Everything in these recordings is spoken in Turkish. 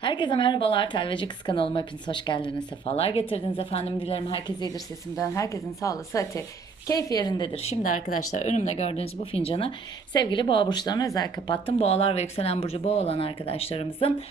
Herkese merhabalar. Telveci Kız kanalıma hepiniz hoş geldiniz. Sefalar getirdiniz efendim. Dilerim herkes iyidir sesimden. Herkesin sağlığı, sıhhati, keyfi yerindedir. Şimdi arkadaşlar önümde gördüğünüz bu fincanı sevgili boğa burçlarına özel kapattım. Boğalar ve yükselen burcu boğa olan arkadaşlarımızın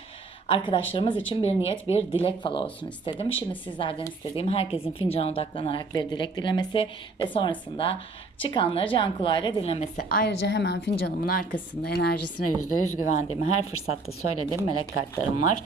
arkadaşlarımız için bir niyet, bir dilek falı olsun istedim. Şimdi sizlerden istediğim herkesin fincana odaklanarak bir dilek dilemesi ve sonrasında çıkanları can kulağıyla dinlemesi. Ayrıca hemen fincanımın arkasında enerjisine %100 güvendiğimi her fırsatta söylediğim melek kartlarım var.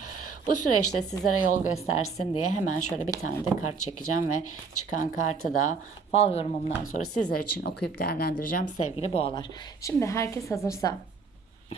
Bu süreçte sizlere yol göstersin diye hemen şöyle bir tane de kart çekeceğim ve çıkan kartı da fal yorumumdan sonra sizler için okuyup değerlendireceğim sevgili boğalar. Şimdi herkes hazırsa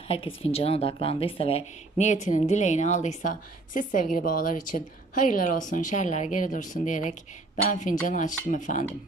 herkes fincana odaklandıysa ve niyetinin dileğini aldıysa siz sevgili boğalar için hayırlar olsun şerler geri dursun diyerek ben fincanı açtım efendim.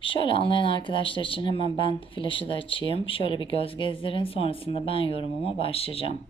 Şöyle anlayan arkadaşlar için hemen ben flaşı da açayım. Şöyle bir göz gezdirin sonrasında ben yorumuma başlayacağım.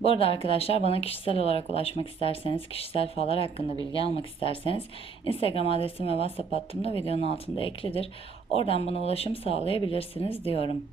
Bu arada arkadaşlar bana kişisel olarak ulaşmak isterseniz, kişisel fallar hakkında bilgi almak isterseniz Instagram adresim ve WhatsApp hattım da videonun altında eklidir. Oradan bana ulaşım sağlayabilirsiniz diyorum.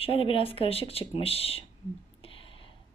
Şöyle biraz karışık çıkmış.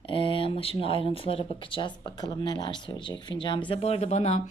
Ee, ama şimdi ayrıntılara bakacağız. Bakalım neler söyleyecek fincan bize. Bu arada bana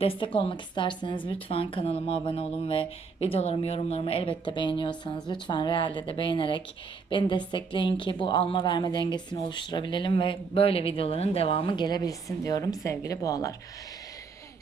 destek olmak isterseniz lütfen kanalıma abone olun ve videolarımı, yorumlarımı elbette beğeniyorsanız lütfen realde de beğenerek beni destekleyin ki bu alma verme dengesini oluşturabilelim ve böyle videoların devamı gelebilsin diyorum sevgili boğalar.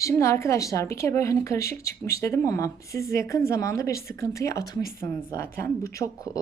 Şimdi arkadaşlar bir kere böyle hani karışık çıkmış dedim ama siz yakın zamanda bir sıkıntıyı atmışsınız zaten. Bu çok e,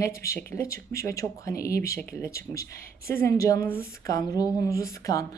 net bir şekilde çıkmış ve çok hani iyi bir şekilde çıkmış. Sizin canınızı sıkan, ruhunuzu sıkan,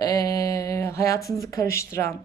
e, hayatınızı karıştıran,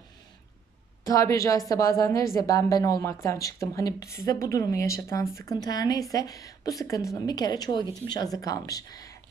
tabiri caizse bazen deriz ya ben ben olmaktan çıktım. Hani size bu durumu yaşatan sıkıntı her neyse bu sıkıntının bir kere çoğu gitmiş azı kalmış.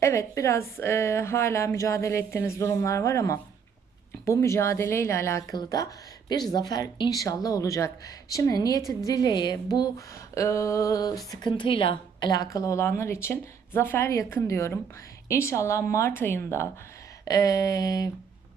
Evet biraz e, hala mücadele ettiğiniz durumlar var ama bu mücadeleyle alakalı da bir zafer inşallah olacak. Şimdi niyeti dileği bu e, sıkıntıyla alakalı olanlar için zafer yakın diyorum. İnşallah Mart ayında e,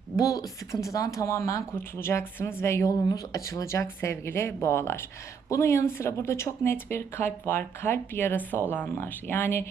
bu sıkıntıdan tamamen kurtulacaksınız ve yolunuz açılacak sevgili boğalar. Bunun yanı sıra burada çok net bir kalp var. Kalp yarası olanlar. Yani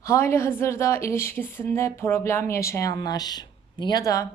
hali hazırda ilişkisinde problem yaşayanlar ya da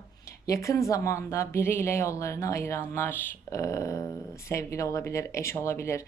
yakın zamanda biriyle yollarını ayıranlar e, sevgili olabilir, eş olabilir.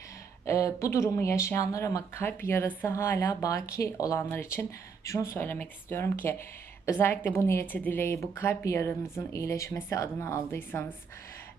E, bu durumu yaşayanlar ama kalp yarası hala baki olanlar için şunu söylemek istiyorum ki özellikle bu niyeti dileği bu kalp yaranızın iyileşmesi adına aldıysanız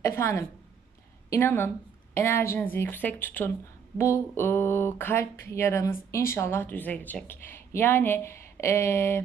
efendim inanın enerjinizi yüksek tutun bu e, kalp yaranız inşallah düzelecek. Yani eee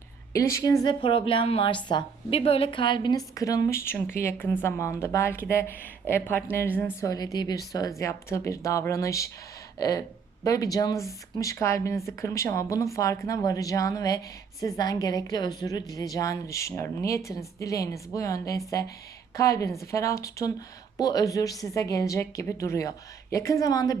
İlişkinizde problem varsa bir böyle kalbiniz kırılmış çünkü yakın zamanda belki de e, partnerinizin söylediği bir söz yaptığı bir davranış e, böyle bir canınızı sıkmış kalbinizi kırmış ama bunun farkına varacağını ve sizden gerekli özürü dileyeceğini düşünüyorum. Niyetiniz dileğiniz bu yöndeyse kalbinizi ferah tutun bu özür size gelecek gibi duruyor. Yakın zamanda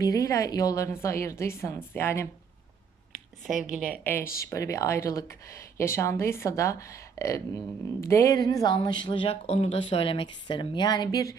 biriyle yollarınızı ayırdıysanız yani sevgili, eş, böyle bir ayrılık yaşandıysa da e, değeriniz anlaşılacak onu da söylemek isterim. Yani bir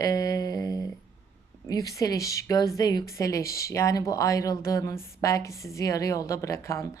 e, yükseliş, gözde yükseliş yani bu ayrıldığınız belki sizi yarı yolda bırakan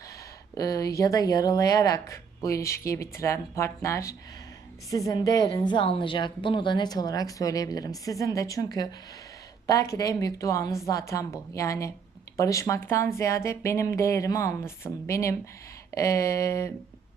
e, ya da yaralayarak bu ilişkiyi bitiren partner sizin değerinizi anlayacak. Bunu da net olarak söyleyebilirim. Sizin de çünkü belki de en büyük duanız zaten bu. Yani barışmaktan ziyade benim değerimi anlasın, benim e,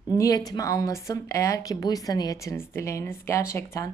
niyetimi anlasın. Eğer ki buysa niyetiniz, dileğiniz gerçekten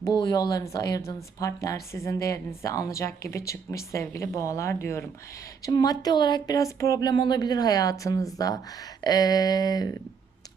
bu yollarınızı ayırdığınız partner sizin değerinizi anlayacak gibi çıkmış sevgili boğalar diyorum. Şimdi maddi olarak biraz problem olabilir hayatınızda. Ee,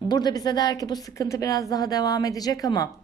burada bize der ki bu sıkıntı biraz daha devam edecek ama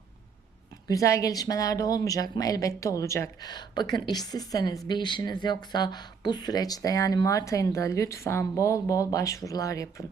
Güzel gelişmeler de olmayacak mı? Elbette olacak. Bakın işsizseniz, bir işiniz yoksa bu süreçte yani Mart ayında lütfen bol bol başvurular yapın.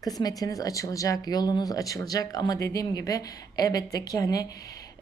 Kısmetiniz açılacak, yolunuz açılacak ama dediğim gibi elbette ki hani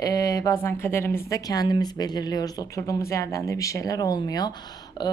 e, bazen kaderimizde kendimiz belirliyoruz. Oturduğumuz yerden de bir şeyler olmuyor. E,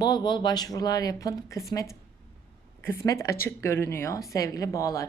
bol bol başvurular yapın. Kısmet kısmet açık görünüyor sevgili boğalar.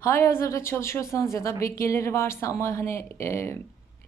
Hali hazırda çalışıyorsanız ya da bir geliri varsa ama hani e,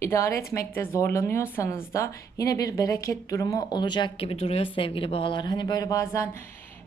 idare etmekte zorlanıyorsanız da yine bir bereket durumu olacak gibi duruyor sevgili boğalar. Hani böyle bazen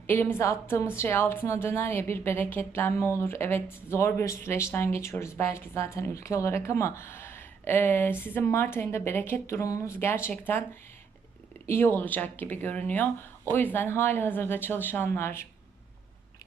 elimize attığımız şey altına döner ya bir bereketlenme olur. Evet zor bir süreçten geçiyoruz belki zaten ülke olarak ama e, sizin Mart ayında bereket durumunuz gerçekten iyi olacak gibi görünüyor. O yüzden hali hazırda çalışanlar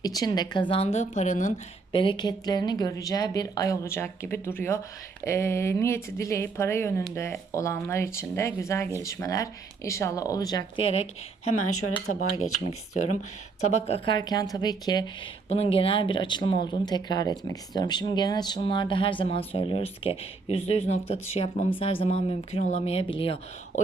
için de kazandığı paranın bereketlerini göreceği bir ay olacak gibi duruyor. E, niyeti dileği para yönünde olanlar için de güzel gelişmeler inşallah olacak diyerek hemen şöyle tabağa geçmek istiyorum. Tabak akarken tabii ki bunun genel bir açılım olduğunu tekrar etmek istiyorum. Şimdi genel açılımlarda her zaman söylüyoruz ki %100 nokta atışı yapmamız her zaman mümkün olamayabiliyor. O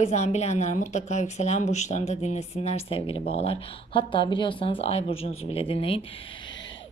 yüzden bilenler mutlaka yükselen burçlarında dinlesinler sevgili boğalar. Hatta biliyorsanız ay burcunuzu bile dinleyin.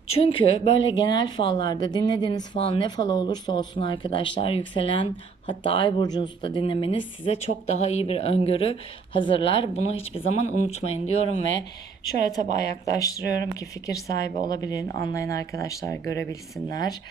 Çünkü böyle genel fallarda dinlediğiniz fal ne fal olursa olsun arkadaşlar yükselen hatta ay burcunuzu da dinlemeniz size çok daha iyi bir öngörü hazırlar. Bunu hiçbir zaman unutmayın diyorum ve şöyle tabağa yaklaştırıyorum ki fikir sahibi olabilin, anlayan arkadaşlar görebilsinler.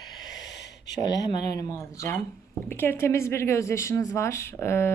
Şöyle hemen önüme alacağım. Bir kere temiz bir gözyaşınız var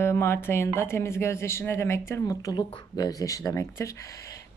e, Mart ayında. Temiz gözyaşı ne demektir? Mutluluk gözyaşı demektir.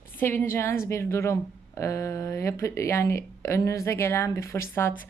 Sevineceğiniz bir durum, e, yani önünüze gelen bir fırsat,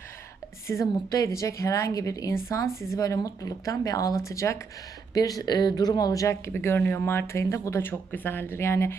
sizi mutlu edecek herhangi bir insan sizi böyle mutluluktan bir ağlatacak bir e, durum olacak gibi görünüyor Mart ayında. Bu da çok güzeldir. Yani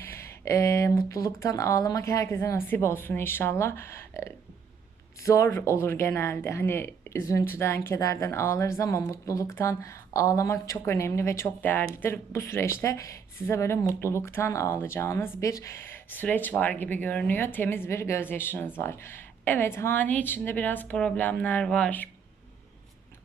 e, mutluluktan ağlamak herkese nasip olsun inşallah. E, zor olur genelde. Hani üzüntüden, kederden ağlarız ama mutluluktan ağlamak çok önemli ve çok değerlidir. Bu süreçte size böyle mutluluktan ağlayacağınız bir süreç var gibi görünüyor. Temiz bir gözyaşınız var. Evet, hane içinde biraz problemler var.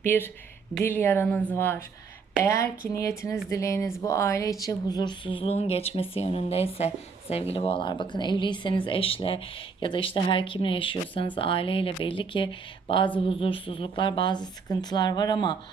Bir dil yaranız var. Eğer ki niyetiniz, dileğiniz bu aile içi huzursuzluğun geçmesi yönündeyse sevgili boğalar bakın evliyseniz eşle ya da işte her kimle yaşıyorsanız aileyle belli ki bazı huzursuzluklar, bazı sıkıntılar var ama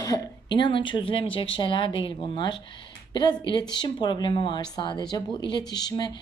inanın çözülemeyecek şeyler değil bunlar. Biraz iletişim problemi var sadece. Bu iletişimi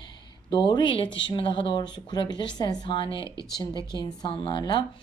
doğru iletişimi daha doğrusu kurabilirseniz hane içindeki insanlarla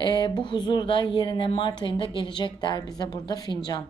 e, bu huzur da yerine Mart ayında gelecek der bize burada fincan.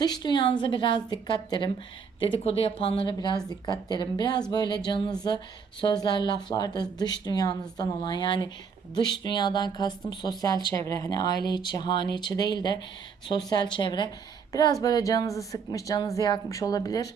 Dış dünyanıza biraz dikkat derim. Dedikodu yapanlara biraz dikkat derim. Biraz böyle canınızı sözler, laflar da dış dünyanızdan olan yani dış dünyadan kastım sosyal çevre. Hani aile içi, hane içi değil de sosyal çevre. Biraz böyle canınızı sıkmış, canınızı yakmış olabilir.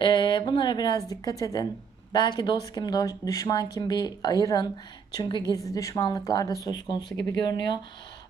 Ee, bunlara biraz dikkat edin. Belki dost kim, düşman kim bir ayırın. Çünkü gizli düşmanlıklar da söz konusu gibi görünüyor.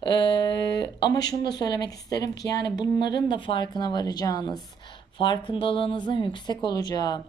Ee, ama şunu da söylemek isterim ki yani bunların da farkına varacağınız, farkındalığınızın yüksek olacağı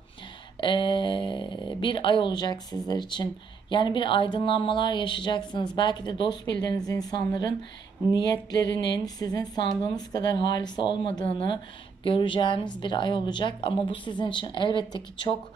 ee, bir ay olacak sizler için. Yani bir aydınlanmalar yaşayacaksınız. Belki de dost bildiğiniz insanların niyetlerinin sizin sandığınız kadar halisi olmadığını göreceğiniz bir ay olacak. Ama bu sizin için elbette ki çok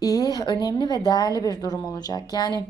iyi, önemli ve değerli bir durum olacak. Yani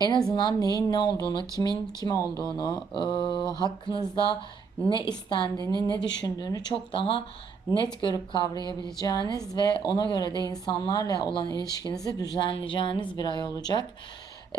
en azından neyin ne olduğunu, kimin kim olduğunu, e, hakkınızda ne istendiğini, ne düşündüğünü çok daha net görüp kavrayabileceğiniz ve ona göre de insanlarla olan ilişkinizi düzenleyeceğiniz bir ay olacak.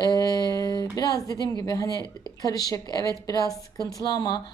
Ee, biraz dediğim gibi hani karışık, evet biraz sıkıntılı ama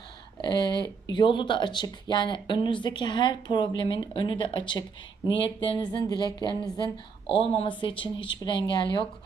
e, yolu da açık. Yani önünüzdeki her problemin önü de açık. Niyetlerinizin, dileklerinizin olmaması için hiçbir engel yok.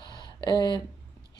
Ee,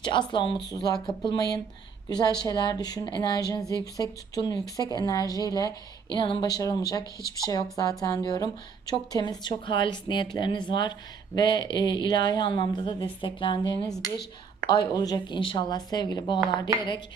hiç asla umutsuzluğa kapılmayın. Güzel şeyler düşün, enerjinizi yüksek tutun, yüksek enerjiyle inanın başarılmayacak hiçbir şey yok zaten diyorum. Çok temiz, çok halis niyetleriniz var ve e, ilahi anlamda da desteklendiğiniz bir ay olacak inşallah sevgili boğalar diyerek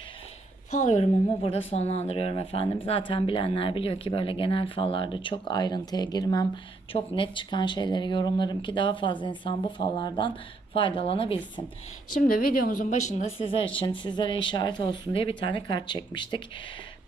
fal yorumumu burada sonlandırıyorum efendim. Zaten bilenler biliyor ki böyle genel fallarda çok ayrıntıya girmem. Çok net çıkan şeyleri yorumlarım ki daha fazla insan bu fallardan faydalanabilsin. Şimdi videomuzun başında sizler için sizlere işaret olsun diye bir tane kart çekmiştik.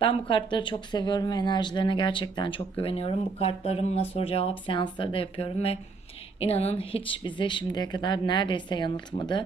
Ben bu kartları çok seviyorum ve enerjilerine gerçekten çok güveniyorum. Bu kartlarımla soru cevap seansları da yapıyorum ve inanın hiç bizi şimdiye kadar neredeyse yanıltmadı.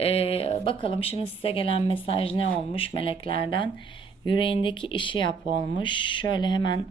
Ee, bakalım şimdi size gelen mesaj ne olmuş meleklerden? Yüreğindeki işi yap olmuş. Şöyle hemen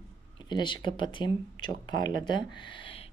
flaşı kapatayım. Çok parladı.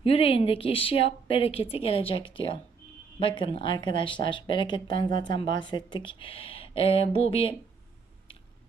Yüreğindeki işi yap, bereketi gelecek diyor. Bakın arkadaşlar, bereketten zaten bahsettik. Ee, bu bir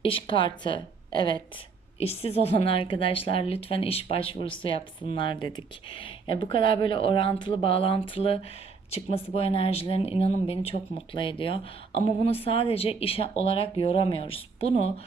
iş kartı. Evet. İşsiz olan arkadaşlar lütfen iş başvurusu yapsınlar dedik. Yani bu kadar böyle orantılı, bağlantılı çıkması bu enerjilerin inanın beni çok mutlu ediyor. Ama bunu sadece işe olarak yoramıyoruz. Bunu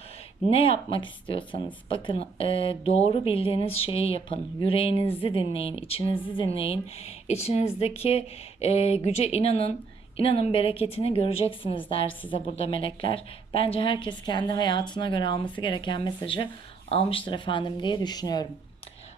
ne yapmak istiyorsanız bakın e, doğru bildiğiniz şeyi yapın. Yüreğinizi dinleyin, içinizi dinleyin. İçinizdeki e, güce inanın. İnanın bereketini göreceksiniz der size burada melekler. Bence herkes kendi hayatına göre alması gereken mesajı almıştır efendim diye düşünüyorum.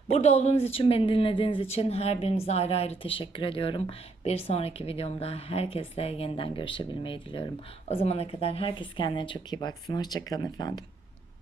Burada olduğunuz için, beni dinlediğiniz için her birinize ayrı ayrı teşekkür ediyorum. Bir sonraki videomda herkesle yeniden görüşebilmeyi diliyorum. O zamana kadar herkes kendine çok iyi baksın. Hoşçakalın efendim.